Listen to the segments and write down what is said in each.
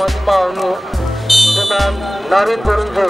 मञ्चमा आउनु श्रीमान नवीन गुरुङज्यू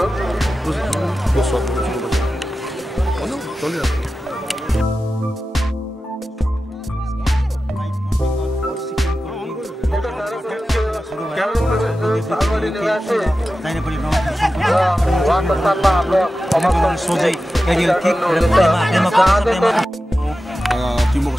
काठमाडौँ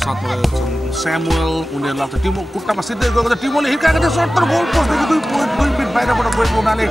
साथमा गएका छन् स्यामुएल उनीहरूलाई त टिमो खुट्टामा सिधै गएको छ टिमोले हिर्काएको थियो सत्तर गोल पोस्टदेखि दुई दुई मिनट बाहिरबाट गएको हुनाले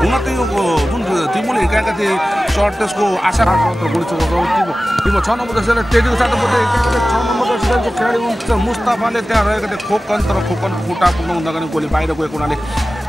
हुन त यो जुन टिमोले हिर्काएका थिए सर्ट त्यसको आशा चलाउँछ टिमो टिमो छ नम्बर दसैँ टेडीको साथमा थियो छ नम्बर दसैँको खेलाडी मुस्ताफाले त्यहाँ रहेको थियो खोकन तर खोकन खुट्टा पुग्नु हुँदा बाहिर गएको हुनाले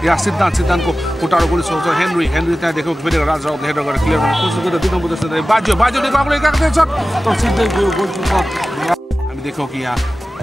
यहाँ सिद्धान्त सिद्धान्तको खुट्टाहरू गोली चलाउँछ हेनरी हेनरी त्यहाँ देखेको फेरि राजा हेरेर गरेर क्लियर गर्ने कोसिस गर्दा दुई नम्बर थियो तर सिधै गयो गोल हामी देख्यौँ कि यहाँ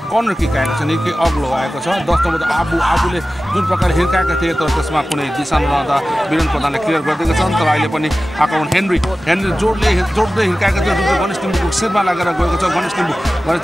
कर्नर किक आएको छ निकै अग्लो आएको छ। दस नम्बर आबु आबुले जुन प्रकारले हिर्काएका थिए तर त्यसमा कुनै दिशा नरहँदा वीरेन प्रधानले क्लियर गरिदिएका छन्। तर अहिले पनि आक्रमण हेनरी हेनरी जोडले जोडले हिर्काएका थियो जुन गणेश टिम्बुको शिरमा लागेर गएको छ गणेश टिम्बु गणेश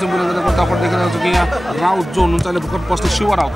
तर्फ देखिरहेको छ कि यहाँ राउत जो हुनुहुन्छ अहिले भर्खर पस्ने शिव राउत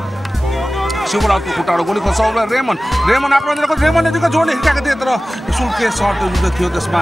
शिव राउतको खुट्टाहरू गोली खोज्छ। रेमन रेमन आक्रमण दिएको रेमनले जोडले हिर्काएको थिए तर सुल्के सर्ट जुन थियो त्यसमा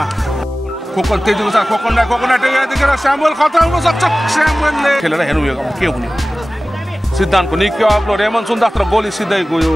खोकन तेजीको साथ खोकनलाई खोकनलाई टेकेर स्यामुएल खतरा हुन सक्छ स्यामुएलले खेलेर हेर्नु यो अब के हुने सिद्धान्तको निकै अग्लो रेमन सुन्दा तर गोली सिधै गयो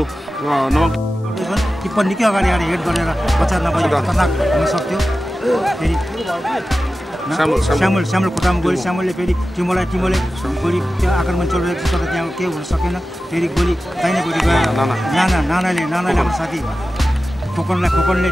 किप्पर निकै अगाडि आएर हेड गरेर बच्चा नभए खतरनाक हुन सक्थ्यो फेरि स्यामुल स्यामुल श्यामल श्यामल खुट्टामा गोली श्यामलले फेरि टिमोलाई टिमोले गोली त्यो आक्रमण चलिरहेको छ तर त्यहाँ केही हुन सकेन फेरि गोली दाहिनेपट्टि गयो नाना। नाना नानाले नानाले हाम्रो साथी खोकनलाई खोकनले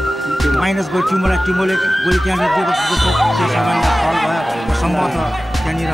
माइनस गयो टिमोलाई टिमोले गोली त्यहाँनिर दिएको जस्तो त्यो सामान्य फल भयो सम्भवतः त्यहाँनिर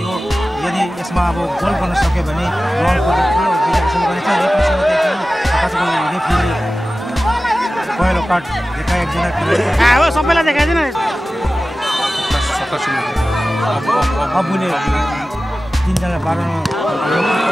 यो यदि यसमा अब गोल गर्न सक्यो भने ठुलो गर्नेछ फेरि पहिलो कार्ड देखाए एकजना खेलाडी अब सबैलाई देखाइदिनु अबुले तिनजना बाह्र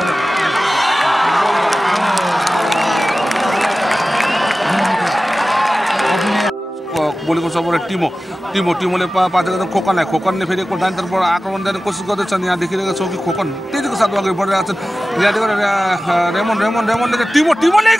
भने टिमो टिमो टिमोले पा पाचेको छ खोकनलाई खोकनले फेरि एकपल्ट दाहिने तर्फबाट आक्रमण गर्ने कोसिस गर्दैछन्। यहाँ देखिरहेको छौँ कि खोकन तेजीको साथ अगाडि बढिरहेका छन्। यहाँ देखेर रेमन रेमन रेमनले टिमो टिमोले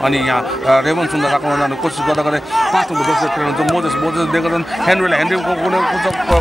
अनि यहाँ रेमन सुन्दर आक्रमण जाने कोसिस गर्दा गर्दै पाँच नम्बर दस खेल्नुहुन्छ मोजेस मोजेस छन् हेनरीलाई हेनरीको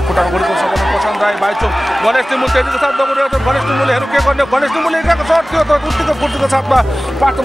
खुट्टाको गणेश साथ छ। गणेश के गर्ने। गणेश साथमा पाँच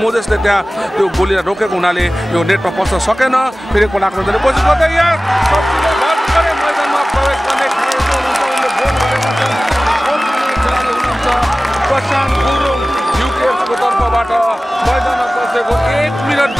मोजेसले त्यहाँ त्यो गोलीलाई रोकेको हुनाले यो नेटमा पस्न सकेन फेरि खोला खोज्ने कोसिस गर्दै तर्फबाट मैदानमा बसेको एक मिनट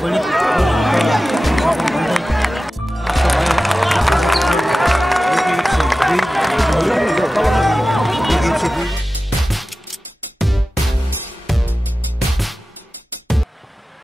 भोलि.